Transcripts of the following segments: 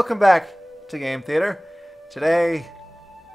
Hello! Welcome back to Game Theatre. Today,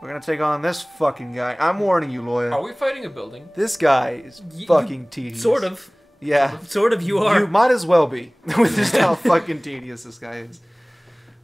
we're gonna take on this fucking guy. I'm warning you, Loya. Are we fighting a building? This guy is You- fucking tedious. Sort of. Yeah. Sort of you are. You might as well be, with just how fucking tedious this guy is.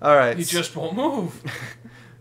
Alright. He just won't move.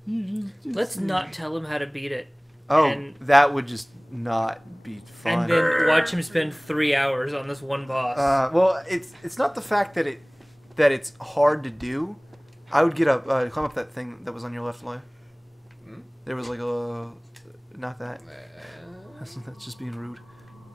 Let's not tell him how to beat it. Oh, and- that would just not be fun. And then watch him spend three hours on this one boss. Uh, well, it's it's not the fact that it that it's hard to do. I would get up, uh, climb up that thing that was on your left, Loya. Hmm? There was like a, not that. That's, that's just being rude.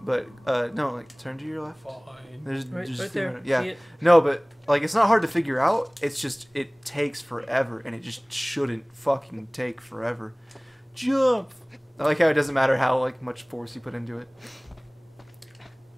But uh, no, like turn to your left. Fine. There's right, just right there. yeah. No, but like it's not hard to figure out. It's just it takes forever, and it just shouldn't fucking take forever. Jump. I like how it doesn't matter how like much force you put into it.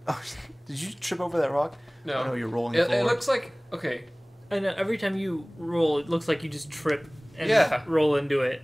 Oh, did you trip over that rock? No. I know you're rolling. It, it looks like okay. And every time you roll, it looks like you just trip and Yeah. roll into it.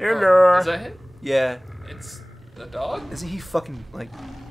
Oh, is that him? Yeah. It's the dog. Isn't he fucking like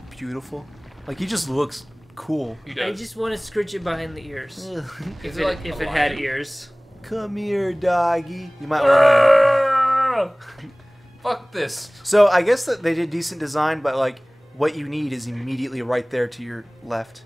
beautiful? Like he just looks cool. He I does. just want to scritch it behind the ears. Is If it it, like if it had lion? ears. Come here, doggy. You might want to. Fuck this. So I guess that they did decent design, but like what you need is immediately right there to your left.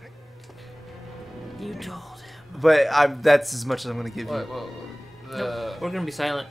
You told him. But I'm that's as much as I'm gonna give What? you. What? what Nope, the. we're gonna be silent.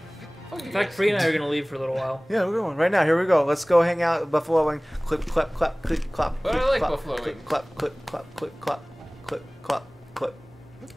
Fuck you In fact, guys. Free and I are gonna leave for a little while. Yeah, we're going right now. Here we go. Let's go hang out at Buffalo Wing. Clip, clap, clap, clip, clap. But I clip, like clap, Buffalo clip, Wing. Clap, clip, clap, clip, clap, clip, clap, clip.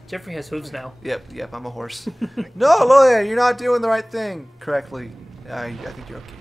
Jeffrey has hooves now. Yep, yep. I'm a horse. no, Loya, you're not doing the right thing correctly. I, I think you're okay.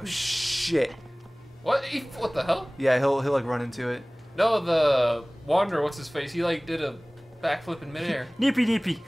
Oh shit. What? He, what the hell? Yeah, he'll he'll like run into it. No, the Wanderer. What's his face? He like did a backflip in midair. Nippy nippy.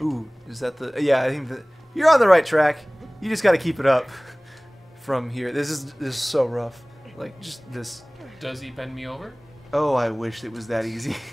Ooh, is that the? Yeah, I think that you're on the right track. You just got to keep it up from here. This is this is so rough. Like just this. Does he bend me over? Oh, I wish it was that easy.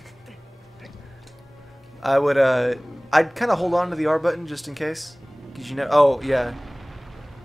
I would uh, I'd kind of hold on to the R button just in case, cause you know. Oh yeah,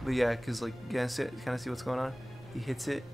but yeah, cause like you kind of kind of see what's going on. He hits it,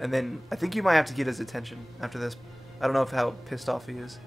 and then I think you might have to get his attention after this. I don't know if how pissed off he is.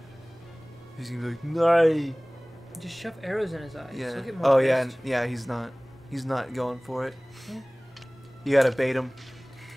He's gonna be like, "Nay." Just shove arrows in his eyes. Yeah. He'll get more Oh yeah, pissed. and- yeah. He's not. He's not going for it. Yeah. You gotta bait him.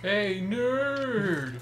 Hey, nerd.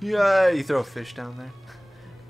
Yeah. You throw a fish down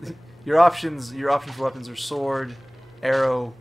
there. your options. Your options for weapons are sword, arrow,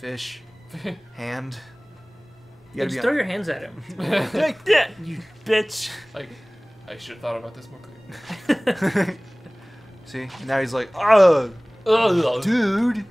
fish, hand. You Yeah, gotta just throw your hands at him. like that, you bitch. like, I should have thought about this more clearly. See, now he's like, oh, Ugh. dude,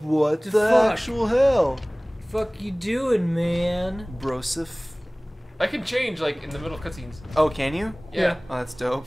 what The the, actual hell, Fuck you doing, man? brosif? I can change like in the middle of cutscenes. Oh, can you? Yeah. Oh, that's dope.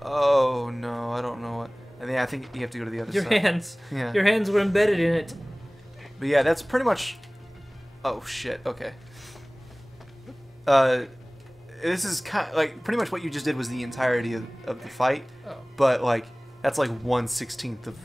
Oh no, I don't know what. I mean, I think you have to go to the other Your side. hands. Yeah. Your hands were embedded in it. But yeah, that's pretty much. Oh shit. Okay. Uh, this is kind of, like pretty much what you just did was the entirety of, of the fight, Oh. but like that's like one sixteenth of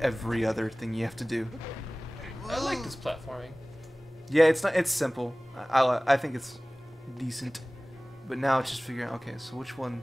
every other thing you have to do. I like this platforming. Yeah, it's not. It's simple. I I, I think it's decent, but now it's just figuring. out, Okay, so which one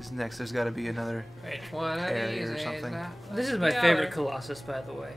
is next? There's got to be another. Which one Area or something. This is my Yeah, favorite they're- Colossus, by the way.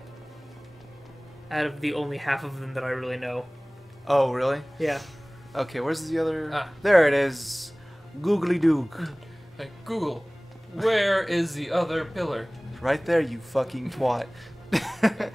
Out of the only half of them that I really know. Oh really? Yeah. Okay, where's the other? Ah. There it is. Googly Doog. Like Google, where is the other pillar? Right there, you fucking twat.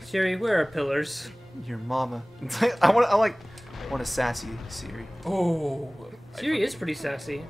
Siri, where are pillars? Your mama. I want. I like. I want a sassy Siri. Oh. I Siri is pretty sassy.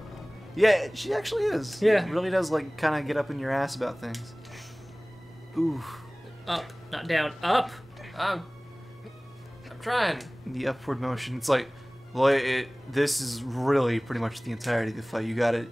Yeah, she actually is. Yeah. Really does like kind of get up in your ass about things. Ooh, Up, not down. Up! I'm. I'm trying. the upward motion. It's like, well, it. This is really pretty much the entirety of the fight. You got it.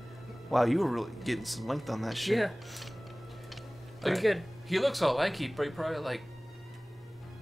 Wow, you were really getting some length on that shit. Yeah. Pretty Like, good. He looks all lanky, but he probably like.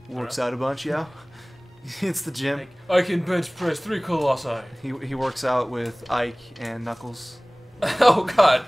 Works out a bunch, yeah. it's the gym. like I can bench press three colossi. He he works out with Ike and Knuckles. oh God.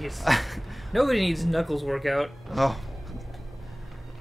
Jeez. Nobody needs Knuckles workout. Oh.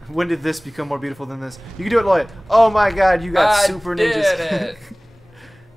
When did this become more beautiful than this? You can do it, Lloyd. Oh my god, you got I super did ninjas. it.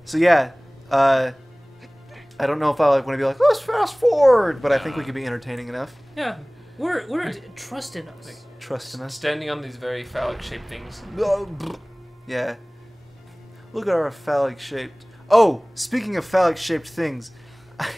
so yeah, uh, I don't know if I like want to be like let's fast forward, but I think we Nah. could be entertaining enough. Yeah. We're we're trust in us. Like- Trust in us. Standing on these very phallic shaped things. Yeah. Look at our phallic shaped. Oh, speaking of phallic shaped things, I,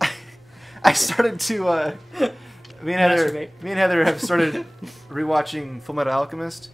I, started to. Uh, me and Heather. Masturbate. Me and Heather have started rewatching Fullmetal Alchemist.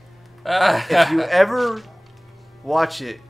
if If you ever watch it,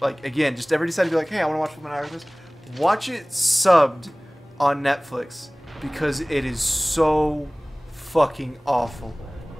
like again, just ever decide to be like, hey, I want to watch Fullmetal Alchemist, watch it subbed on Netflix because it is so fucking awful.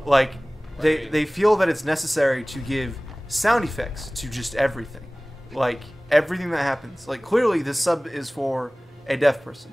Like they they feel that it's necessary to give sound effects to just everything, like everything that happens. Like clearly, this sub is for a deaf person.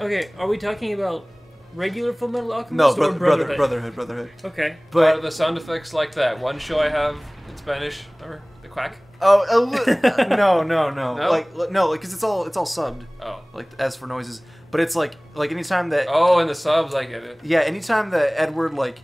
Okay, are we talking about regular Fullmetal Alchemist No, or bro- brother, Brotherhood? brotherhood, brotherhood. Okay. Are But the sound effects like that one show I have in Spanish? Remember the quack? oh, a li- no, no, no, No? like li- no, like because it's all it's all subbed. Oh. Like as for noises, but it's like like anytime that Oh, and the subs, I get it. Yeah, anytime that Edward like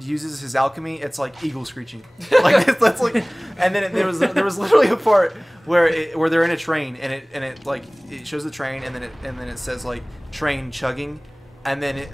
uses his alchemy, it's like eagle screeching. Like it's, that's like, and then it, there was there was literally a part where it, where they're in a train and it and it like it shows the train and then it and then it says like train chugging, and then it.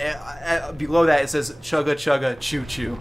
Uh, uh, below that it says chugga chugga choo choo,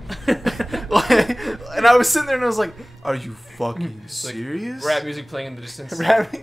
Like, and I was sitting there and I was like, "Are you fucking like serious?" Rap music playing in the distance. Rap-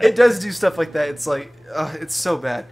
it does do stuff like that. It's like uh, it's so bad,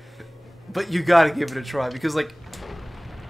but you gotta give it a try because like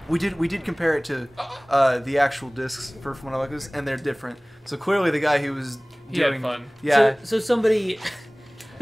we did we did compare it to uh, the actual discs for Fullmetal Alchemist, and they're different. So clearly the guy who was He had fun. yeah So, so somebody,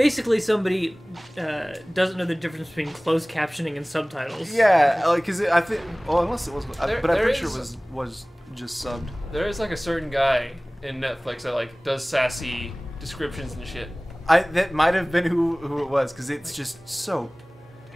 basically somebody uh, doesn't know the difference between closed captioning and subtitles. yeah like because I think well unless it was I- There- but I'm pretty sure it is- was was just subbed. There is like a certain guy in Netflix that like does sassy descriptions and shit. I that might have been who who it was because it's just so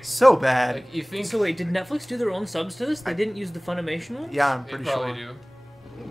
so bad. Like you think So wait, did Netflix do their own subs to this? They didn't use the Funimation one. yeah, I'm they pretty probably sure. do.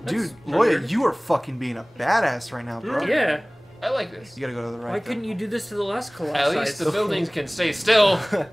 Dude, That's Loya, weird. you are fucking being a badass right now, bro. Yeah. I like this. You gotta go to the right. Why though. couldn't you do this to the last Colossi? At least the buildings can stay still. to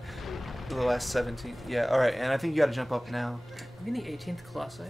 the last 17. Yeah, alright, and I think you gotta jump up now. I mean the 18th Colossi.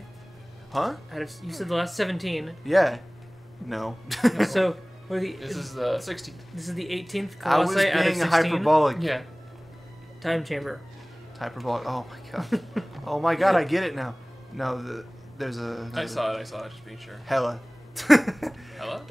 Huh? Out of, you said the last 17. Yeah. No. so what the, This is the 16th. this is the 18th I was Colossi out of being 16. hyperbolic. Yeah. Time chamber. Hyperbolic. Oh my god. oh my god, I get it now. No, the, there's a. I there's a- saw it. I saw it. Just being sure. Hella. Hello.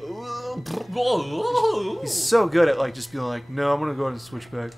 He's so good at like just being like, no, I'm gonna go ahead and switch back.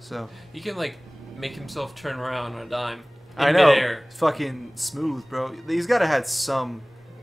So He can like make himself turn around on a dime. In I know, Midair. fucking smooth, bro. He's gotta had some,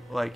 like,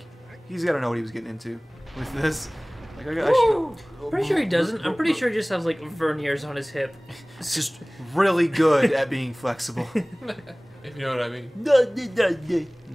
he's gotta know what he was getting into with this. Like, I, got- I Woo! should. Pretty sure he doesn't. I'm pretty sure he just has like verniers on his hip. It's just really good at being flexible. if you know what I mean.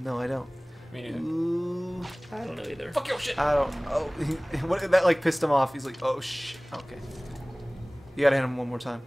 no, I don't. Me neither. Ooh, I don't know either. Fuck your shit. I don't. Oh, what that like pissed him off. He's like, oh shit. Okay. You gotta hit him one more time.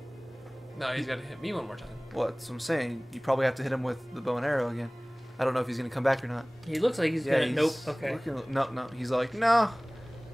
No, he's got to hit me one more time. Well, that's what I'm saying. You probably have to hit him with the bow and arrow again. I don't know if he's gonna come back or not. He looks like he's yeah, gonna. he's Nope. Okay. looking- no, no. He's like, no.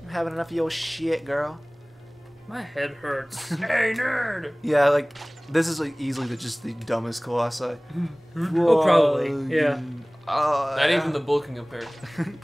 I'm having enough of your shit, girl. My head hurts. hey, nerd. Yeah, like this is like easily the just the dumbest colossi. Oh, probably, yeah. Uh, Not even the bull can compare.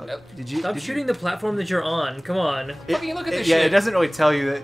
Uh, Did you Stop did shooting the platform that you're on. Come on. You, Fucking look at it- this yeah, shit. it doesn't really tell you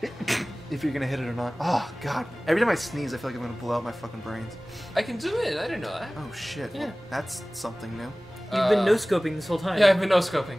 that if you're gonna hit it or not. Oh god! Every time I sneeze, I feel like I'm gonna blow out my fucking brains. I can zoom in. I didn't know that. Oh shit! Yeah. Well, that's something new. You've been Uh, no scoping this whole time. Yeah, I've been no scoping.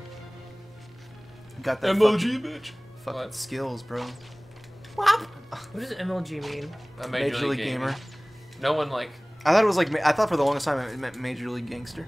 Got that MLG, bitch. fucking What? skills, bro. What does MLG mean? A Major, League Gamer. No one like. I thought it was like ma- I thought for the longest time it meant Major League Gangster.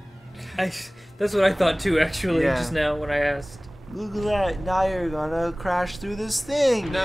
I, that's what I thought too. Actually, Yeah. just now when I asked. Look at that! Now you're gonna crash through this thing. No.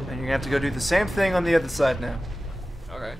And, and you're gonna have to go do the same thing on the other side now. Okay.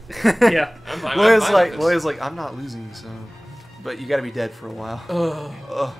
Yeah. I'm fine. I'm like, with this. Loya's like, I'm not losing, so. But you gotta be dead for a while. Ugh. Fuck.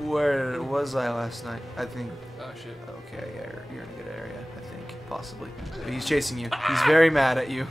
Where was I last night? I think. Oh shit. Okay, yeah, you're, you're in a good area, I think, possibly. But he's chasing you. He's very mad at you.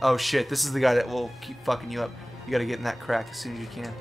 Oh shit, this is the guy that will keep fucking you up. You gotta get in that crack as soon as you can.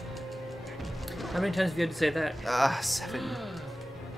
How many times have you had to say that? Ah, seven.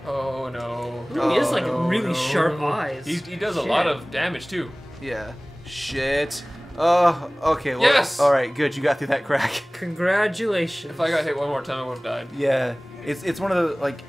Oh no. Ooh, he has like Oh, really no. sharp eyes. He, he does a lot of damage too. Yeah. Shit. Oh, okay. Well, Yes! Alright, good. You got through that crack. Congratulations. If I got hit one more time, I would have died. Yeah, it's it's one of the like,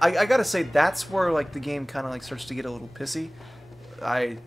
I, I gotta say that's where like the game kind of like starts to get a little pissy, I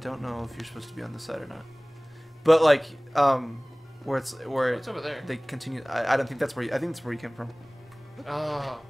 don't know if you're supposed to be on this side or not. But like, um, where it's where What's over there? they continue. I, I don't think that's where you, I think that's where you came from. Oh.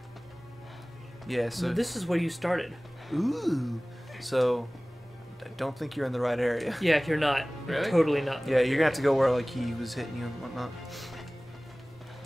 Yeah. So this is where you started. ooh. So I don't think you're in the right area. Yeah, you're not. Really? totally not. Yeah, you're gonna have to go where like he was hitting you and whatnot.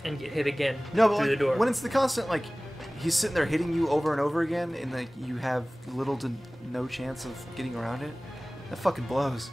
And get hit again No, but through like, the door. when it's the constant like he's sitting there hitting you over and over again, and like you have little to no chance of getting around it, that fucking blows.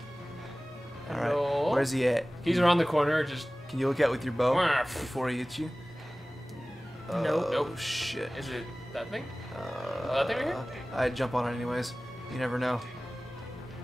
All right, Hello? where's he at? He's around the corner, just. Can you look out with your bow before he hits you? Nope. Oh Nope. shit. Is it that thing? Uh, that thing right here? I'd jump on it anyways. You never know.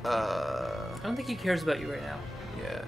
Uh, I don't think he cares about you right now. yeah.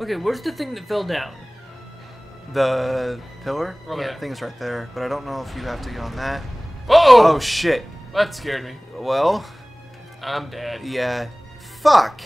Okay, where's the thing that fell down? The pillar? Over Yeah. I there. think right there, but I don't know if you have to get on that. Oh! Oh shit. That scared me. Well, I'm dead. yeah. Fuck.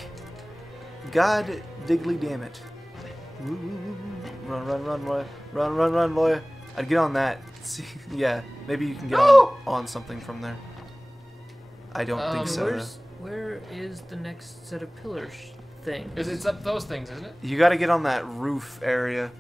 God diggly damn it. Run, run, run, Roy. Run, run, run, Roy. I'd get on that. See, yeah, maybe you can get No! on, on something from there. I don't Um, think so. Where's where is the next set of pillars thing? Is it's up those things, isn't it? You got to get on that roof area,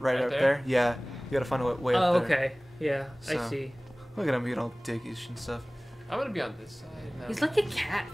right, Right up there? there. Yeah, you got to find a way, way Oh, up there. okay. Yeah, I see. Look at him being all dickish and stuff. I'm gonna be on this side now. He's like a cat.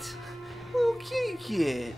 Oh, kitty kid.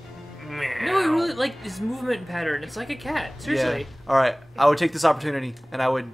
No, I really like his movement pattern. It's like a cat. Seriously. Yeah. All right, I would take this opportunity and I would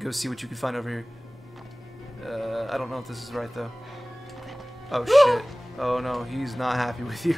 go see what you could find over here. Uh, I don't know if this is right though. Oh shit. Oh no, he's not happy with you.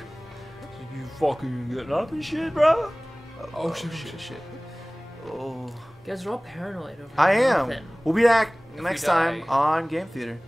You fucking getting up and shit, bro. Oh, Oh, shit, shit, shit. shit. Oh, You guys are all paranoid over I am. nothing. We'll be back If next time on Game Theatre.